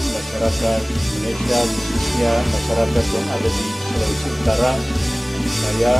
masyarakat Indonesia khususnya masyarakat yang ada di Sulawesi Utara saya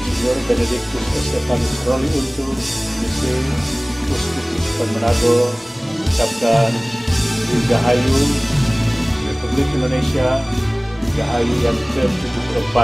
Senior Benedictus Estefanus Roli untuk misi Uskup Uskupan Manado mengucapkan Dirgahayu Republik Indonesia Dirgahayu yang ke-74.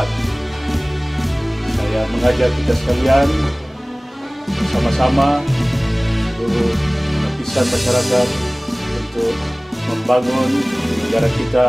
Saya mengajak kita sekalian bersama-sama seluruh lapisan masyarakat untuk membangun negara kita,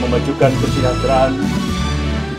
memajukan kesejahteraan.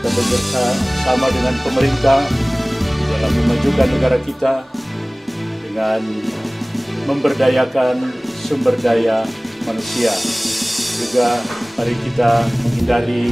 Kita bersama dengan pemerintah dalam memajukan negara kita dengan memberdayakan sumber daya manusia. Juga mari kita menghindari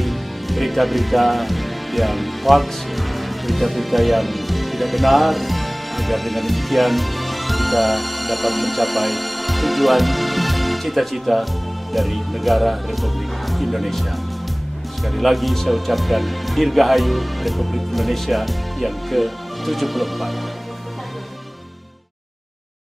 berita-berita yang hoax, berita-berita yang tidak benar, agar dengan demikian kita dapat mencapai tujuan cita-cita dari negara Republik Indonesia. Sekali lagi saya ucapkan Dirgahayu Republik Indonesia yang ke-74.